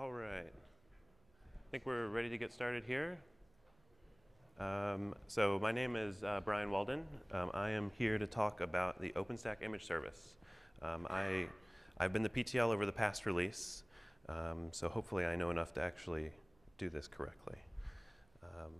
All right. I think we're ready to get started here. Um, so my name is uh, Brian Waldon. Um, I am here to talk about the OpenStack image service. Um, I, I've been the PTL over the past release, um, so hopefully I know enough to actually do this correctly. Um,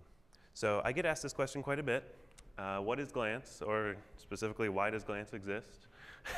so I get asked this question quite a bit. Uh, what is Glance, or specifically, why does Glance exist?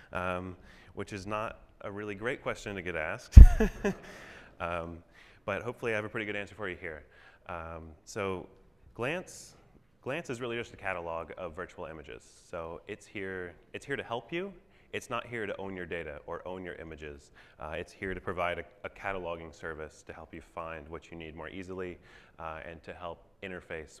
Um, which is not a really great question to get asked. um, but hopefully I have a pretty good answer for you here. Um, so Glance, Glance is really just a catalog of virtual images. So it's here, it's here to help you. It's not here to own your data or own your images. Uh, it's here to provide a, a, cataloging service to help you find what you need more easily uh, and to help interface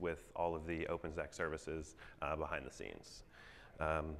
with all of the OpenStack services uh, behind the scenes. Um,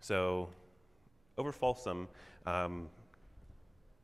so over Folsom, um,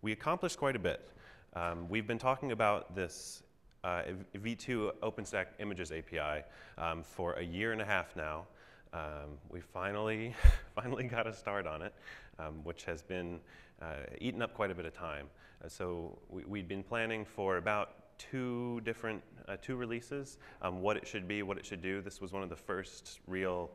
we accomplished quite a bit. Um, we've been talking about this uh, V2 OpenStack Images API um, for a year and a half now. Um, we finally, finally got a start on it, um, which has been uh, eaten up quite a bit of time. Uh, so we, had been planning for about two different, uh, two releases, um, what it should be, what it should do. This was one of the first real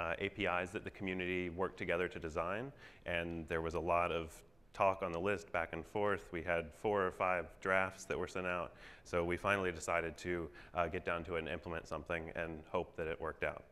uh, APIs that the community worked together to design, and there was a lot of talk on the list back and forth. We had four or five drafts that were sent out, so we finally decided to uh, get down to it and implement something and hope that it worked out.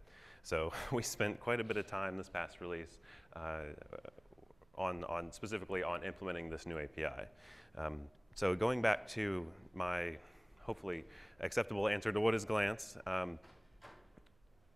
So we spent quite a bit of time this past release uh, on, on specifically on implementing this new API. Um, so going back to my hopefully acceptable answer to what is Glance, um,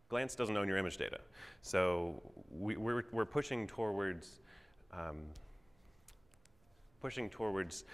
Glance doesn't own your image data. So we, are we're, we're pushing towards um, pushing towards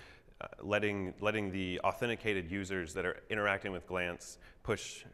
uh, letting, letting the authenticated users that are interacting with Glance push,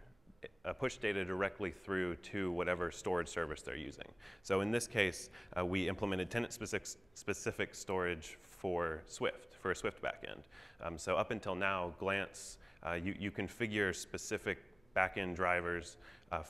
uh, push data directly through to whatever storage service they're using. So in this case, uh, we implemented tenant-specific specific storage for Swift, for a Swift backend. Um, so up until now, Glance, uh, you, you configure specific backend drivers uh,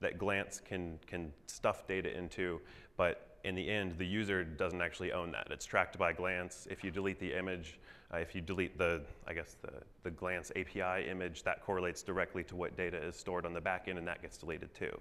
that Glance can, can stuff data into, but in the end, the user doesn't actually own that. It's tracked by Glance. If you delete the image, uh, if you delete the, I guess, the, the Glance API image, that correlates directly to what data is stored on the backend, and that gets deleted too.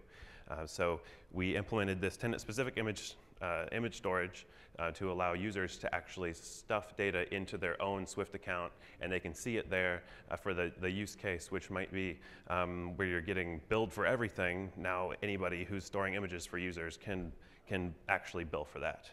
Uh, so we implemented this tenant-specific image, uh, image storage uh, to allow users to actually stuff data into their own Swift account, and they can see it there uh, for the, the use case, which might be um, where you're getting billed for everything. Now anybody who's storing images for users can, can actually bill for that.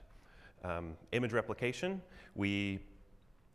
Um, image replication, we,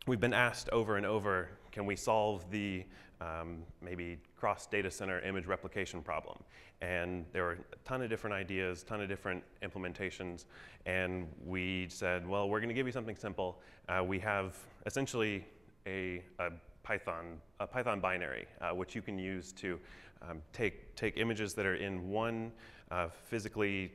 we've been asked over and over, can we solve the um, maybe cross data center image replication problem. And there were a ton of different ideas, a ton of different implementations, and we said, well, we're going to give you something simple. Uh, we have essentially a, a, Python, a Python binary, uh, which you can use to um, take, take images that are in one uh, physically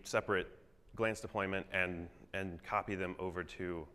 separate glance deployment and, and copy them over to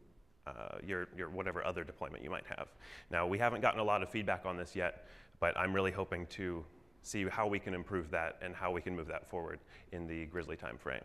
uh, your, your whatever other deployment you might have. Now, we haven't gotten a lot of feedback on this yet, but I'm really hoping to see how we can improve that and how we can move that forward in the Grizzly timeframe.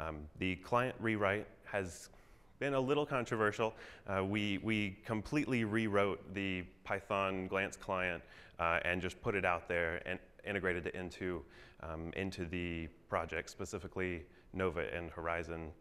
Um, the client rewrite has been a little controversial. Uh, we, we completely rewrote the Python Glance client uh, and just put it out there and integrated it into, um, into the project, specifically Nova and Horizon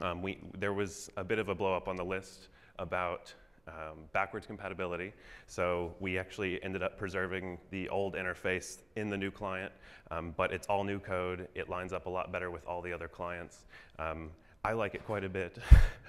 um, we, there was a bit of a blow up on the list about um, backwards compatibility. So we actually ended up preserving the old interface in the new client, um, but it's all new code. It lines up a lot better with all the other clients. Um, I like it quite a bit,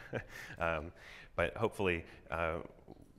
um, but hopefully uh,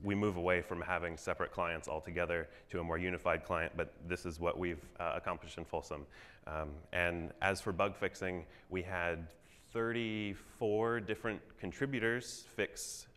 we move away from having separate clients altogether to a more unified client, but this is what we've uh, accomplished in Folsom. Um, and as for bug fixing, we had 34 different contributors fix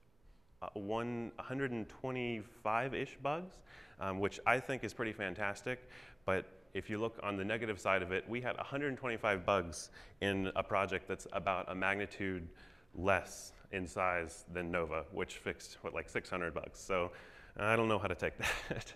uh, 125-ish bugs, um, which I think is pretty fantastic. But if you look on the negative side of it, we had 125 bugs in a project that's about a magnitude less in size than Nova, which fixed, what, like 600 bugs. So I don't know how to take that.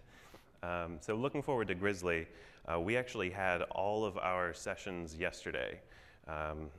um, so looking forward to Grizzly, uh, we actually had all of our sessions yesterday. Um,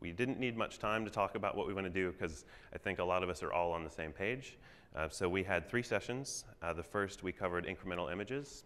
we didn't need much time to talk about what we want to do because I think a lot of us are all on the same page. Uh, so we had three sessions. Uh, the first, we covered incremental images.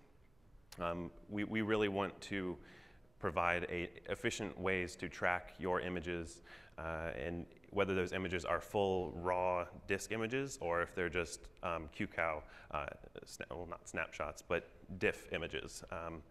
Um, we, we really want to provide a, efficient ways to track your images uh, and whether those images are full raw disk images or if they're just um, QCOW, uh, well, not snapshots, but diff images. Um,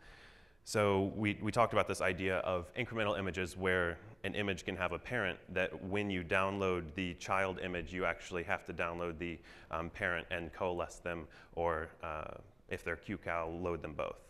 so we, we talked about this idea of incremental images where an image can have a parent that when you download the child image, you actually have to download the um, parent and coalesce them, or uh, if they're QCOW, load them both.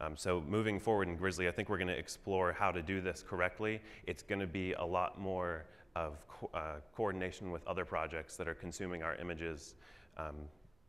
Um, so moving forward in Grizzly, I think we're going to explore how to do this correctly. It's going to be a lot more of co uh, coordination with other projects that are consuming our images. Um,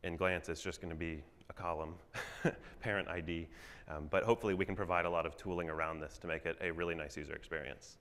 in Glance, it's just going to be a column, parent ID. Um, but hopefully we can provide a lot of tooling around this to make it a really nice user experience.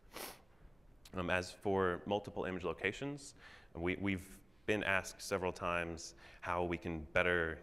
Um, as for multiple image locations, we, we've been asked several times how we can better,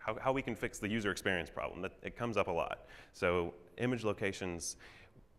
how, how we can fix the user experience problem. That, it comes up a lot. So image locations,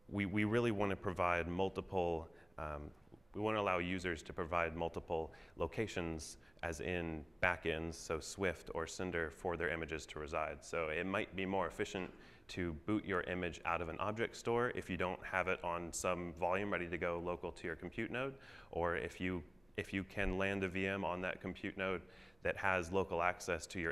we, we really want to provide multiple um, we want to allow users to provide multiple locations as in backends, so Swift or Cinder for their images to reside. So it might be more efficient to boot your image out of an object store if you don't have it on some volume ready to go local to your compute node, or if you, if you can land a VM on that compute node that has local access to your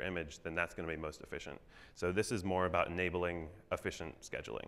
image, then that's going to be most efficient. So this is more about enabling efficient scheduling.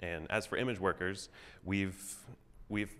And as for image workers, we've, we've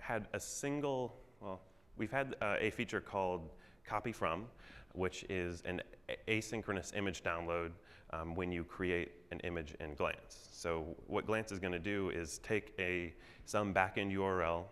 had a single, well, we've had uh, a feature called copy from, which is an asynchronous image download um, when you create an image in Glance. So what Glance is going to do is take a some backend URL.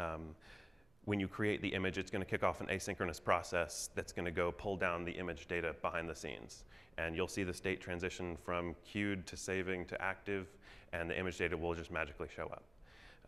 Um, when you create the image, it's going to kick off an asynchronous process that's going to go pull down the image data behind the scenes. And you'll see the state transition from queued to saving to active, and the image data will just magically show up.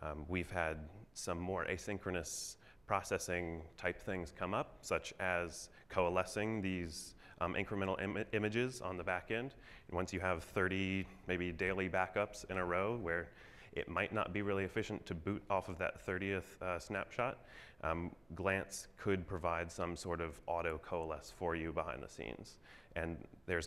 Um, we've had some more asynchronous processing type things come up, such as coalescing these um, incremental Im images on the back end. And once you have 30 maybe daily backups in a row where it might not be really efficient to boot off of that 30th uh, snapshot, um, Glance could provide some sort of auto coalesce for you behind the scenes. And there's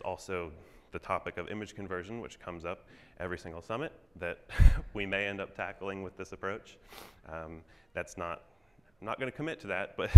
also the topic of image conversion, which comes up every single summit that we may end up tackling with this approach. Um, that's not, I'm not going to commit to that, but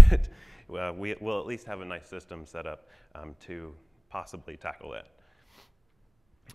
uh, we will at least have a nice system set up um, to possibly tackle that.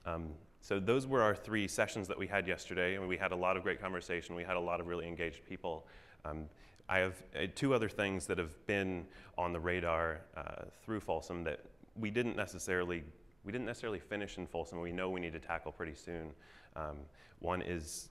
Um, so those were our three sessions that we had yesterday. Mean, we had a lot of great conversation. We had a lot of really engaged people. Um, I have uh, two other things that have been on the radar uh, through Folsom that we didn't necessarily we didn't necessarily finish in Folsom. We know we need to tackle pretty soon. Um, one is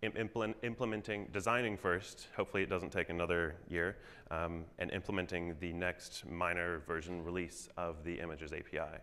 implement, implementing, designing first, hopefully it doesn't take another year, um, and implementing the next minor version release of the images API.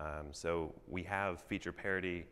Um, so we have feature parity,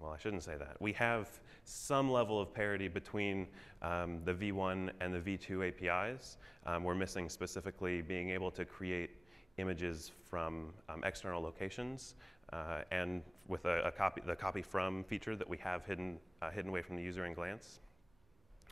well, I shouldn't say that. We have some level of parity between um, the V1 and the V2 APIs. Um, we're missing specifically being able to create images from um, external locations uh, and with a, a, copy, the copy from feature that we have hidden, uh, hidden away from the user in Glance.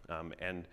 Um, and,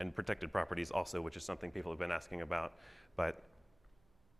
and protected properties also, which is something people have been asking about. But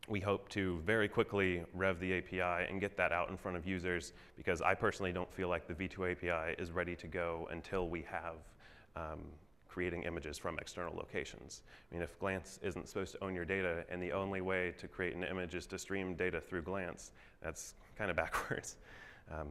we hope to very quickly rev the API and get that out in front of users because I personally don't feel like the V2 API is ready to go until we have um, creating images from external locations. I mean, if Glance isn't supposed to own your data and the only way to create an image is to stream data through Glance, that's kind of backwards. Um,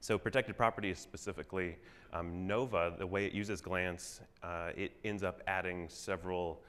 so protected properties specifically, um, Nova, the way it uses Glance, uh, it ends up adding several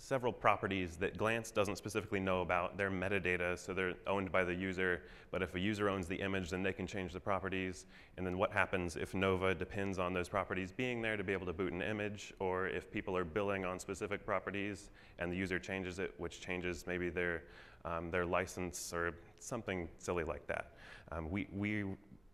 several properties that Glance doesn't specifically know about. They're metadata, so they're owned by the user. But if a user owns the image, then they can change the properties. And then what happens if Nova depends on those properties being there to be able to boot an image, or if people are billing on specific properties and the user changes it, which changes maybe their, um, their license or something silly like that. Um, we, we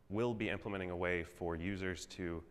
will be implementing a way for users to,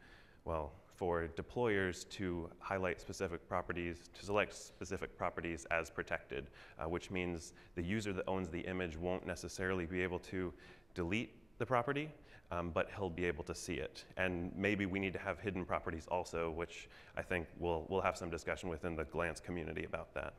well, for deployers to highlight specific properties, to select specific properties as protected, uh, which means the user that owns the image won't necessarily be able to delete the property, um, but he'll be able to see it. And maybe we need to have hidden properties also, which I think we'll, we'll have some discussion within the Glance community about that.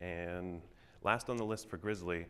And last on the list for Grizzly,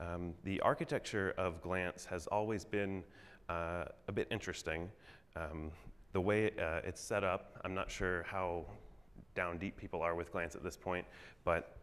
um, the architecture of Glance has always been uh, a bit interesting. Um, the way uh, it's set up, I'm not sure how down deep people are with Glance at this point, but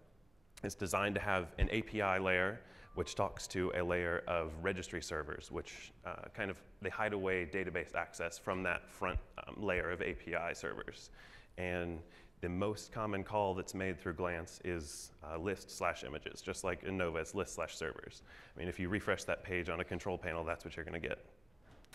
it's designed to have an API layer which talks to a layer of registry servers, which uh, kind of, they hide away database access from that front um, layer of API servers. And the most common call that's made through Glance is uh, list slash images, just like in Nova, it's list slash servers. I mean, if you refresh that page on a control panel, that's what you're gonna get.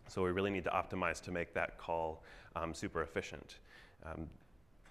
So we really need to optimize to make that call um, super efficient. Um,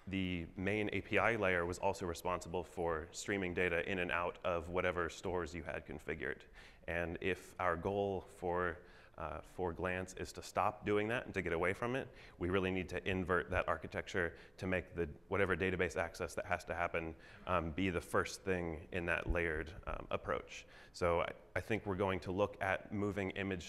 the main API layer was also responsible for streaming data in and out of whatever stores you had configured. And if our goal for, uh, for Glance is to stop doing that and to get away from it, we really need to invert that architecture to make the whatever database access that has to happen um, be the first thing in that layered um, approach. So I, I, think we're going to look at moving image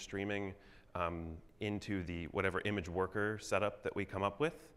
streaming um, into the whatever image worker setup that we come up with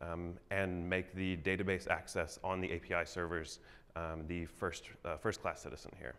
um, and make the database access on the API servers um, the first, uh, first class citizen here.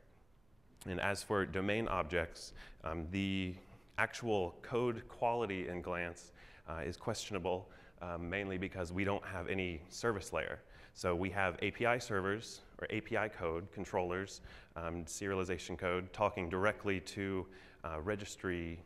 And as for domain objects, um, the actual code quality in Glance uh, is questionable, um, mainly because we don't have any service layer. So we have API servers or API code, controllers, um, serialization code, talking directly to uh, registry,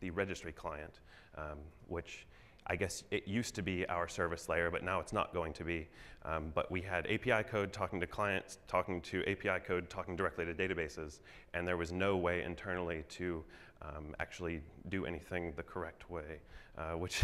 the, registry client, um, which I guess it used to be our service layer, but now it's not going to be. Um, but we had API code talking to clients, talking to API code, talking directly to databases, and there was no way internally to um, actually do anything the correct way, uh, which,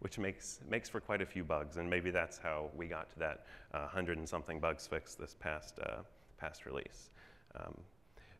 which makes, makes for quite a few bugs. And maybe that's how we got to that uh, hundred and something bugs fixed this past, uh, past release. Um,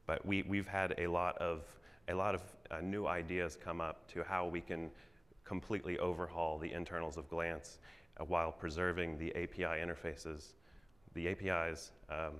but we, we've had a lot of, a lot of uh, new ideas come up to how we can completely overhaul the internals of Glance uh, while preserving the API interfaces, the APIs, um,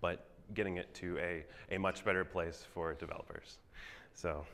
but getting it to a, a much better place for developers. So,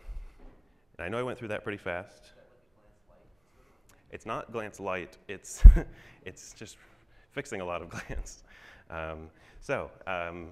I know I went through that pretty fast. It's not Glance Light, it's, it's just fixing a lot of Glance. Um, so, um,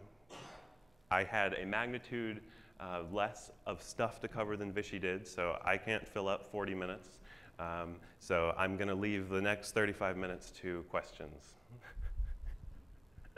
I had a magnitude uh, less of stuff to cover than Vishy did, so I can't fill up 40 minutes. Um, so I'm going to leave the next 35 minutes to questions.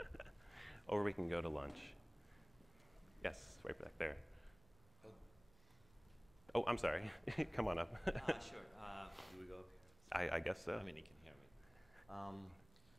or we can go to lunch. Yes, right back there. Oh, I'm sorry. Come on up. uh, sure. Uh, do we go up here? I, I, guess so. I mean, he can hear me. Um,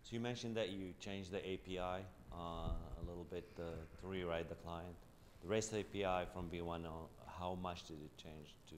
so you mentioned that you changed the API uh, a little bit to rewrite the client. The REST API from V1, on, how much did it change to?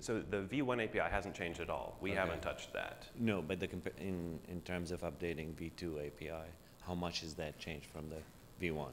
So the V1 API hasn't changed at all. We okay. haven't touched that. No, but the in, in terms of updating V2 API, how much has that changed from the V1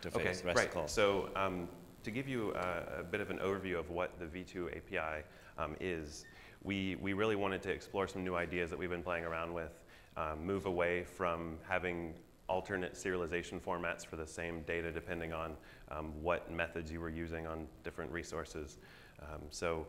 interface? Okay, REST right. Call? So um, to give you a, a, bit of an overview of what the V2 API um, is, we, we really wanted to explore some new ideas that we've been playing around with, um, move away from having alternate serialization formats for the same data depending on um, what methods you were using on different resources. Um, so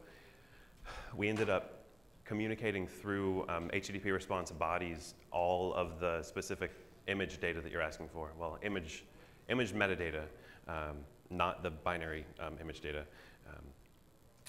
we ended up communicating through um, HTTP response bodies all of the specific image data that you're asking for. Well, image, image metadata, um, not the binary um, image data. Um,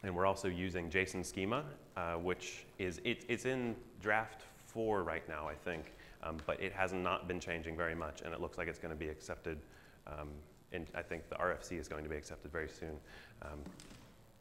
and we're also using JSON schema, uh, which is, it, it's in draft four right now, I think. Um, but it has not been changing very much, and it looks like it's going to be accepted. Um, and I think the RFC is going to be accepted very soon. Um,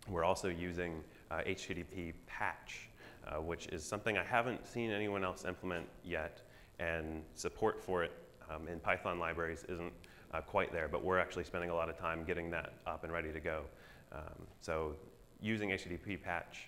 we're also using uh, HTTP patch, uh, which is something I haven't seen anyone else implement yet, and support for it um, in Python libraries isn't uh, quite there, but we're actually spending a lot of time getting that up and ready to go. Um, so using HTTP patch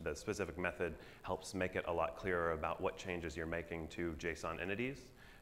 the specific method helps make it a lot clearer about what changes you're making to JSON entities,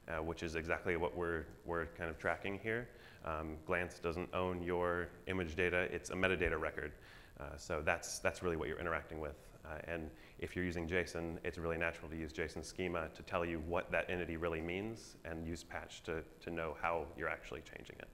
uh, which is exactly what we're, we're kind of tracking here. Um, Glance doesn't own your image data, it's a metadata record. Uh, so that's, that's really what you're interacting with. Uh, and if you're using JSON, it's really natural to use JSON schema to tell you what that entity really means and use patch to, to know how you're actually changing it.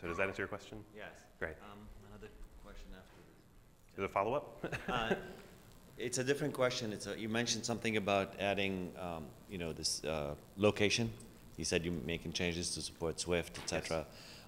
So does that answer your question? Yes. Great. Um, another question after this. Is it a follow-up? it's a different question. It's a, you mentioned something about adding, um, you know, this uh, location. you said you're making changes to support Swift, et cetera.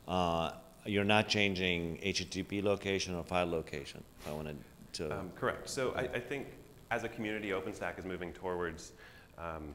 Uh, You're not changing HTTP location or file location, if I wanted to. Um, correct. So I, I think as a community, OpenStack is moving towards um,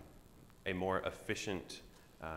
a more efficient uh,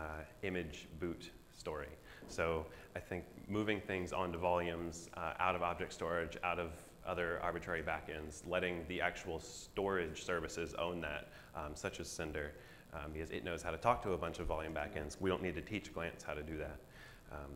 image boot story. So I think moving things onto volumes uh, out of object storage, out of other arbitrary backends, letting the actual storage services own that, um, such as Cinder, um, because it knows how to talk to a bunch of volume backends. We don't need to teach Glance how to do that. Um,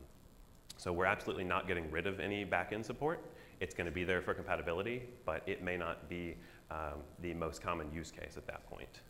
so we're absolutely not getting rid of any backend support. It's going to be there for compatibility, but it may not be um, the most common use case at that point.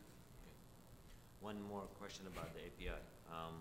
One more question about the API. Um,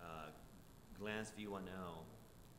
uh, Glance V1.0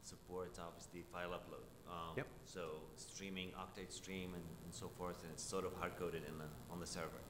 supports obviously file upload. Um, Yep. So streaming, octet stream and, and so forth, and it's sort of hard-coded in the, on the server.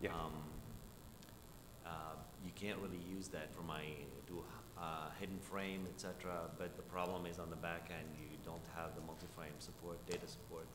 Yeah. Um, uh, you can't really use that for my, do uh, hidden frame, etc. but the problem is on the back end, you don't have the multi-frame support, data support.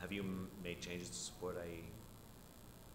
Have you m- made changes to support a?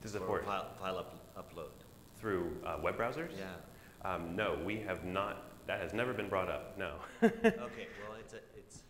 To support File, file up, upload? through uh, web browsers? Yeah. Um, no, we have not. That has never been brought up. No. Okay, well, it's a, it's,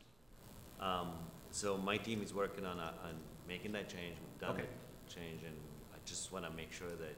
um, so my team is working on, a- on making that change, we've done Okay. the change, and I just wanna make sure that,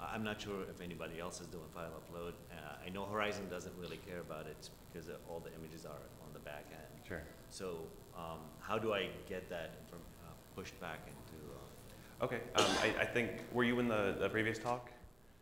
I'm not sure if anybody else is doing file upload. Uh, I know Horizon doesn't really care about it, because all the images are on the back end. sure. So, um, how do I get that from, uh, pushed back into, uh, Okay. Um, I, I think. Were you in the, the previous talk?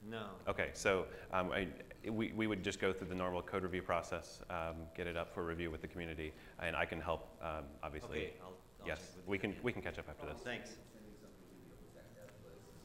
no? Okay. So um, I, we, we would just go through the normal code review process, um, get it up for review with the community, and I can help. Um, obviously. Okay, I'll, I'll yes. We can we can catch up after this. Thanks.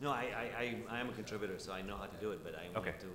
No, I, I, I, I am a contributor, so I know how to do it, but I Okay. want to,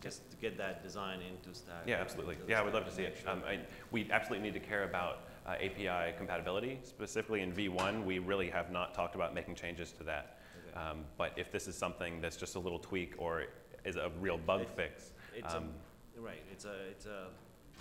just to get that design into Stack. Yeah, absolutely. Yeah, I would love to see it. sure- Um, I, we absolutely need to care about uh, API compatibility. Specifically in V1, we really have not talked about making changes to that. Okay. Um, but if this is something that's just a little tweak or is a real bug It's- fix, It's a, um, right, it's a, it's a,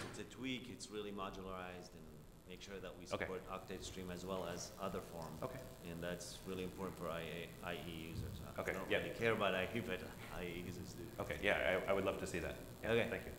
it's a tweak, it's really modularized, and make sure that we Okay. support Octet Stream as well as other forms. Okay. And that's really important for IA, IE users. I Okay, don't yeah. really care about IE, but IE users do. okay, yeah, I, I would love to see that. Yeah, Okay. Thank you.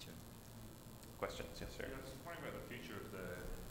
Sure. Questions? Yes, sir. Yeah, I was wondering about the future of the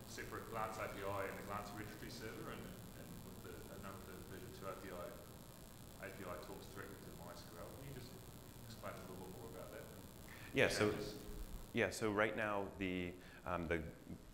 separate Glance API and the Glance registry server and, and with the, I know the version two API, API talks directly to MySQL. Can you just explain a little bit more about that? Yeah, so, yeah, so right now, the, um, the,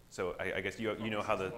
so I, I guess you, you know how the,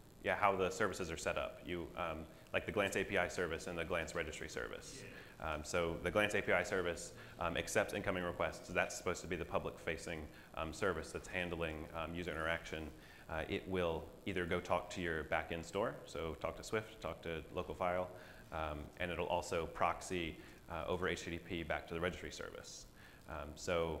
yeah, how the services are set up. You, um, like the Glance API service and the Glance registry service. Um, so the Glance API service um, accepts incoming requests. That's supposed to be the public-facing um, service that's handling um, user interaction. Uh, it will either go talk to your backend store, so talk to Swift, talk to local file, um, and it'll also proxy uh, over HTTP back to the registry service. Um, so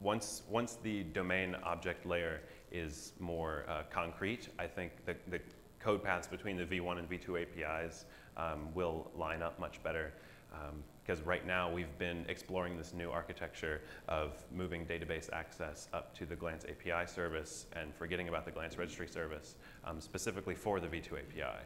once, once the domain object layer is more uh, concrete, I think the, the code paths between the V1 and V2 APIs um, will line up much better. Um, because right now we've been exploring this new architecture of moving database access up to the Glance API service and forgetting about the Glance registry service, um, specifically for the V2 API,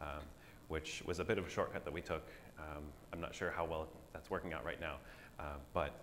um, which was a bit of a shortcut that we took. Um, I'm not sure how well that's working out right now, uh, but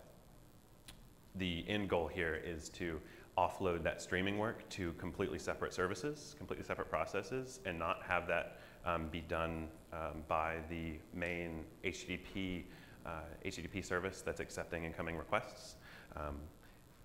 the end goal here is to offload that streaming work to completely separate services, completely separate processes, and not have that um, be done um, by the main HTTP, uh, HTTP service that's accepting incoming requests, um,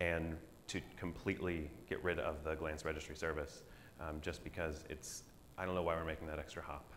and to completely get rid of the Glance registry service, um, just because it's, I don't know why we're making that extra hop.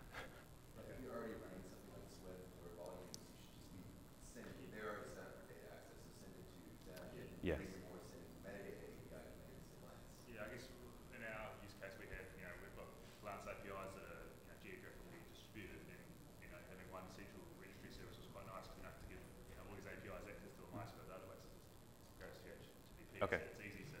Like if you're already running something like Swift or volumes, you should just be sending, they're already set up for data access, so send it to them. Yes. Make it more sending metadata API commands to Glance. Yeah, I guess in our use case, we have, you know, we've got Glance APIs that are, you know, geographically distributed and, you know, having one central registry service was quite nice, you know, to give, you know, all these APIs access to a MySQL database. It's gross stretch, to be fair. Okay. It's easy to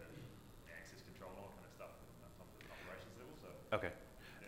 access control and all that kind of stuff at an operations level, so. Okay.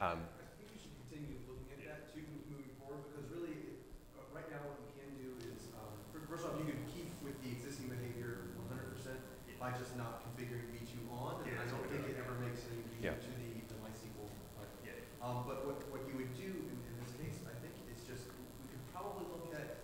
Um, I think we should continue looking at that too, moving forward, because really, uh, right now, what you can do is, um, fir- first off, you can keep with the existing behavior one hundred percent by just not configuring V two on, and Yeah, I that's don't what we think do. it ever makes any Yeah. change to the, the MySQL. part. Yeah. Um, but what, what you would do in, in this case, I think, is just, we could probably look at,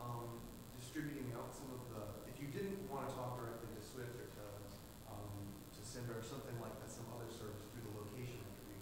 um, distributing out some of the, if if you didn't want to talk directly to Swift or to, um, to or something like that, some other service through the location entry,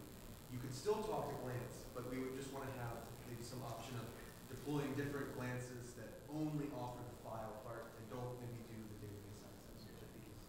you could still talk to Glance, but we would just want to have maybe some option of deploying different glances that only offer the file part and don't maybe do the database access, which I think is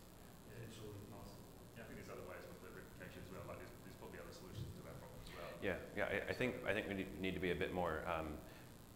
potentially possible. Yeah, I think there's other ways with the replication as well, like there's, there's probably other solutions to that problem as well. Yeah, yeah, I, I think, I think we need- need to be a bit more um,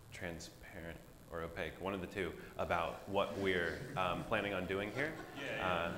transparent or opaque, one of the two, about what we're um, planning on doing here. uh,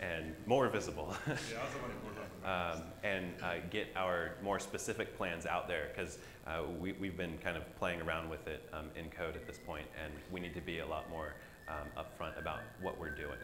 And more visible. Yeah, I was the one who brought it up. um, and uh, get our more specific plans out there because uh, we, we've been kind of playing around with it um, in code at this point, and we need to be a lot more um, upfront about what we're doing.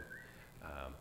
Um,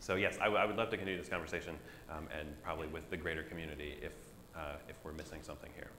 so yes, I would love to continue this conversation, um, and probably with the greater community if uh, if we're missing something here.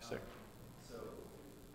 Yes, sir. So,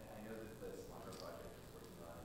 I, I know that the Ceilometer project is working on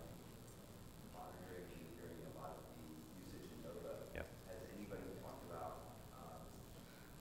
monitoring and monitoring a lot of the usage in Nova. Yep. Has anybody talked about, um,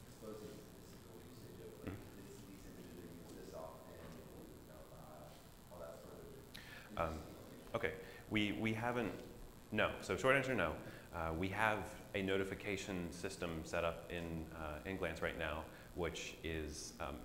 exposing statistical usage of like, Mhm. this, these images are used this often, or, you know, uh, all that sort of. Um, interesting information? Okay, we, we haven't, no. So short answer, no. Uh, we have a notification system set up in, uh, in Glance right now, which is um,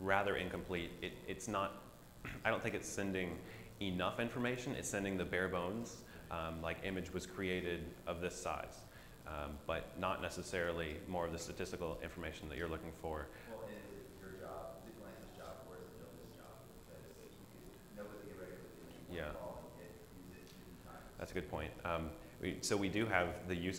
rather incomplete. It, it's not, I don't think it's sending enough information. It's sending the bare bones, um, like image was created of this size, um, but not necessarily more of the statistical information that you're looking for. Well, and is it your job, is it Glance's job, or is it Nova's job? Because you could Nova theoretically, can make Yeah. one call and get, use it two times. That's a good point. Um, we, so we do have the use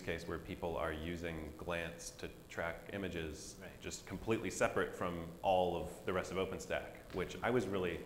case where people are using Glance to track images Right. just completely separate from all of the rest of OpenStack, which I was really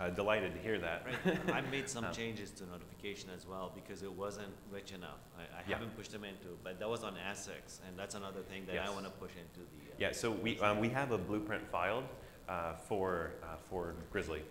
uh, delighted to hear that. Right, I made some Um, changes to notification as well because it wasn't rich enough. I, I Yeah. haven't pushed them into, but that was on Essex, and that's another thing that I wanna push into the. uh, Yeah, so we, um, we have a blueprint filed uh, for, uh, for Grizzly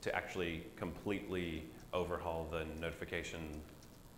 to actually completely overhaul the notification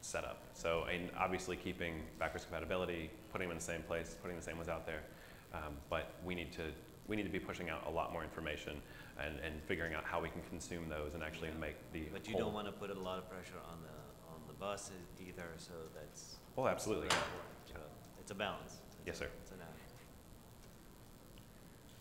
setup. So, and obviously keeping backwards compatibility, putting them in the same place, putting the same ones out there. Um, but we need to, we need to be pushing out a lot more information and, and figuring out how we can consume those and actually make the But you whole- don't wanna put a lot of pressure on the, on the bus e- either, so that's. Oh, absolutely, that's yeah. So It's a balance. Yes, sir. It's an act.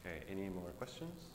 Okay, any more questions?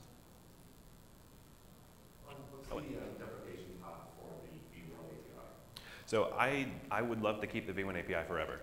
What's Oh, the uh, deprecation path for the V1 API? So I, I would love to keep the V1 API forever.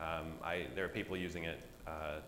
Um, I, there are people using it uh,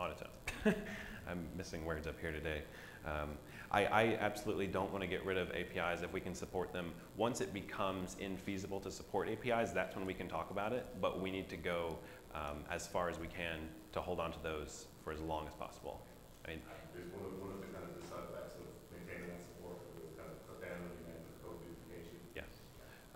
on its own. I'm missing words up here today. Um, I, I absolutely don't want to get rid of APIs if we can support them. Once it becomes infeasible to support APIs, that's when we can talk about it. But we need to go um, as far as we can to hold on to those for as long as possible. I mean, Is one of, one of the kind of the side effects of maintaining that support, will kind of cut down on the amount of code duplication. Yes,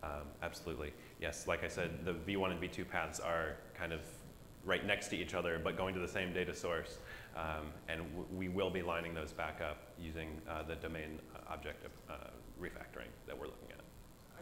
um, absolutely. Yes, like I said, the V1 and V2 paths are kind of right next to each other, but going to the same data source. Um, and we will be lining those back up using uh, the domain uh, object of, uh, refactoring that we're looking at. I,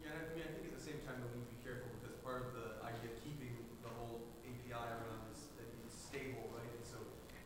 yeah, I mean, I think at the same time, we need to be careful because part of the idea of keeping the whole API around is that it's stable, right? And so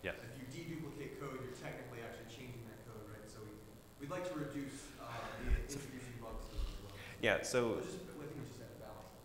Yes. if you deduplicate code, you're technically actually changing that code, right? So we, we'd like to reduce, uh, the introducing bugs to it as well. Yeah, so We'll just, I think we just have to so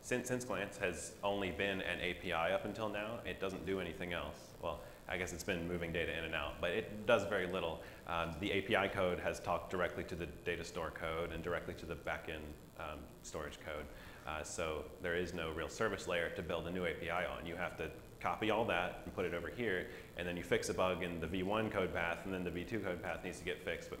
since, since Glance has only been an API up until now, it doesn't do anything else. Well, I guess it's been moving data in and out, but it does very little. Um, the API code has talked directly to the data store code and directly to the backend um, storage code. Uh, so there is no real service layer to build a new API on. You have to copy all that and put it over here, and then you fix a bug in the V1 code path, and then the V2 code path needs to get fixed, but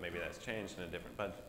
maybe that's changed in a different budget.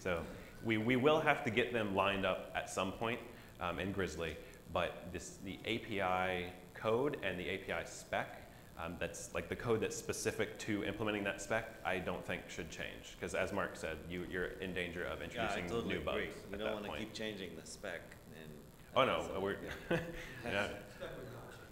So we, we will have to get them lined up at some point um, in Grizzly, but this, the API code and the API spec, um, that's like the code that's specific to implementing that spec, I don't think should change. Because as Mark said, you, you're in danger of introducing Yeah, I introducing totally new bugs agree. You at don't wanna keep changing the spec and. Oh, no, so- we're, yeah. yeah,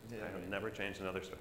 Definitely. I have never changed another spec.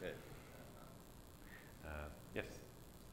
Good. Uh, yes,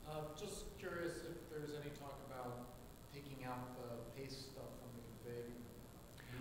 Uh, just curious if there's any talk about taking out the paste stuff from the config,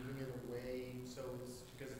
moving it away, so it's, because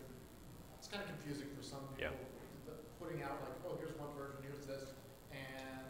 it's kind of confusing for some Yeah. people. the- Putting out like, oh, here's one version, here's this, and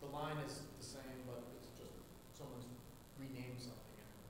the line is the same, but it's just, someone's renamed something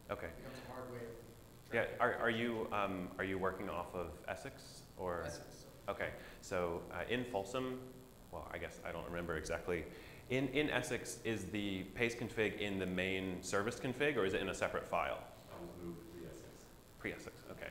and Okay. it becomes a hard way of. Yeah, are, are you, um, are you working off of Essex or? Essex. Okay, so uh, in Folsom, well, I guess I don't remember exactly. In, in Essex, is the paste config in the main service config or is it in a separate file? I was moved to the Essex. Pre-Essex, okay.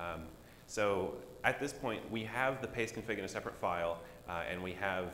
Um, so at this point, we have the paste config in a separate file, uh, and we have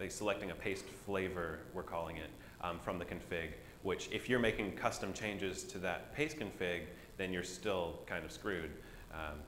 uh, selecting a paste flavor, we're calling it, um, from the config, which if you're making custom changes to that paste config, then you're still kind of screwed. Um,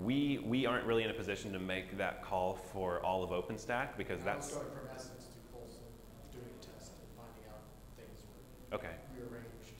we, we aren't really in a position to make that call for all of OpenStack because that's, going from Essex to Folsom, doing a test and finding out things were okay. rearranged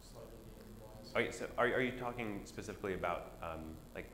slightly name-wise. Are you, so are, are you talking specifically about, um, like,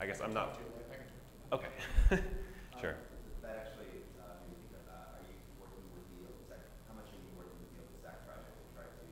I guess I'm not, Talk to you later. I can talk to you. okay, sure. That actually, uh, made me think of, uh, are you working with the OpenStack, how much are you working with the OpenStack project to try to,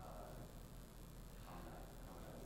uh, common, commonize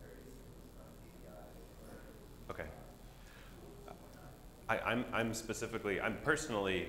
various things from APIs or? Okay. tools and whatnot? I, I'm, I'm specifically, I'm personally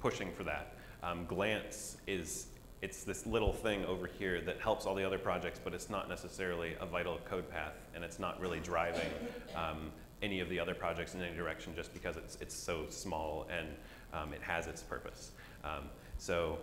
pushing for that. Um, Glance is, it's this little thing over here that helps all the other projects, but it's not necessarily a vital code path, and it's not really driving um, any of the other projects in any direction just because it's, it's so small and um, it has its purpose. Um, so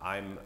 I'm,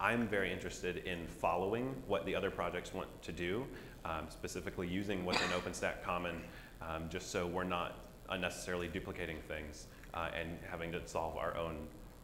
I'm very interested in following what the other projects want to do, um, specifically using what's in OpenStack Common, um, just so we're not unnecessarily duplicating things uh, and having to solve our own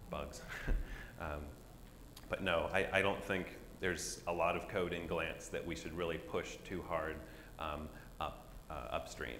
bugs. but no, I, I don't think there's a lot of code in Glance that we should really push too hard um, up, uh, upstream.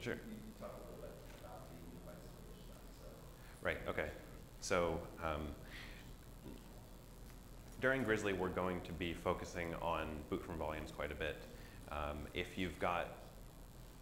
Sure. You, you talked a little bit about the unified storage stuff, so. Right, okay. So um, during Grizzly, we're going to be focusing on boot from volumes quite a bit. Um, if you've got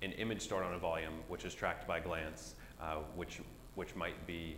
an image stored on a volume, which is tracked by Glance, uh, which, which might be,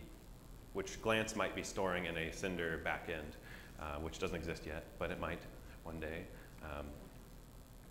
which Glance might be storing in a Cinder backend, uh, which doesn't exist yet, but it might one day. Um,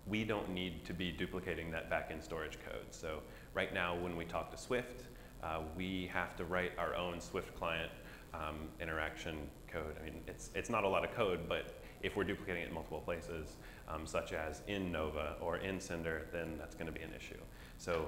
we don't need to be duplicating that backend storage code. So right now, when we talk to Swift, uh, we have to write our own Swift client um, interaction code. I mean, it's, it's not a lot of code, but if we're duplicating it in multiple places, um, such as in Nova or in Cinder, then that's going to be an issue. So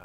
uh,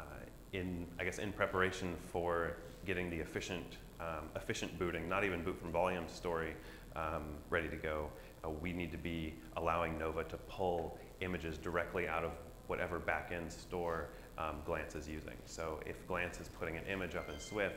in, I guess, in preparation for getting the efficient, um, efficient booting, not even boot from volume story um, ready to go, uh, we need to be allowing Nova to pull images directly out of whatever backend store um, Glance is using. So if Glance is putting an image up in Swift,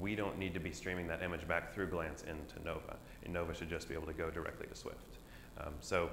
we don't need to be streaming that image back through Glance into Nova. And Nova should just be able to go directly to Swift. Um, so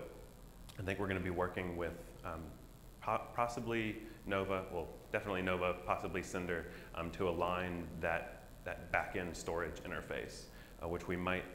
I think we're going to be working with um, po possibly Nova, well, definitely Nova, possibly Cinder, um, to align that, that backend storage interface, uh, which we might,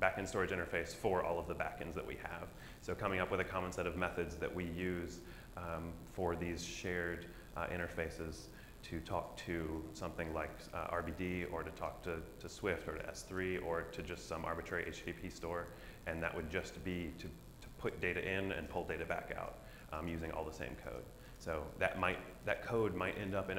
backend storage interface for all of the backends that we have. So coming up with a common set of methods that we use um, for these shared uh, interfaces to talk to something like uh, RBD or to talk to, to Swift or to S3 or to just some arbitrary HTTP store. And that would just be to, to put data in and pull data back out um, using all the same code. So that might, that code might end up in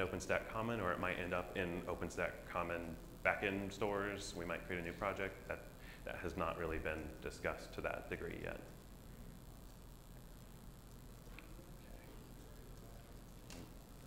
OpenStack Common or it might end up in OpenStack Common backend stores. We might create a new project. That, that has not really been discussed to that degree yet.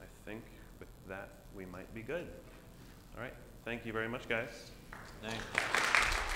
I think that, we might be good. All right. Thank you very much, guys. Thank